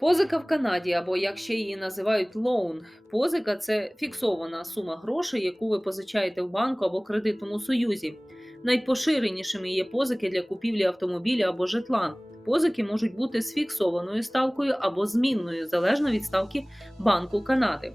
Позика в Канаді, або як ще її називають лоун. Позика це фіксована сума грошей, яку ви позичаєте в банку або кредитному союзі. Найпоширенішими є позики для купівлі автомобіля або житла. Позики можуть бути з фіксованою ставкою або змінною, залежно від ставки Банку Канади.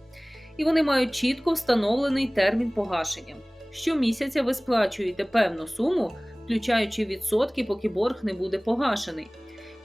І вони мають чітко встановлений термін погашення. Щомісяця ви сплачуєте певну суму, включаючи відсотки, поки борг не буде погашений.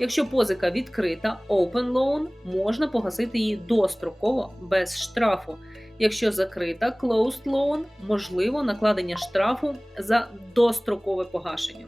Якщо позика відкрита, open loan, можна погасити її достроково без штрафу. Якщо закрита closed loan, можливо накладення штрафу за дострокове погашення.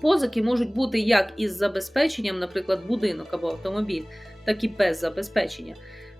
Позики можуть бути як із забезпеченням, наприклад, будинок або автомобіль, так і без забезпечення.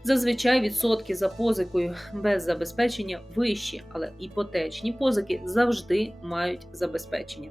Зазвичай відсотки за позикою без забезпечення вищі, але іпотечні позики завжди мають забезпечення.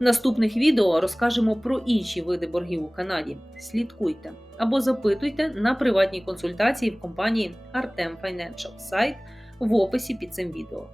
Наступних відео розкажемо про інші види боргів у Канаді. Слідкуйте або запитуйте на приватній консультації в компанії Artem Financial сайт в описі під цим відео.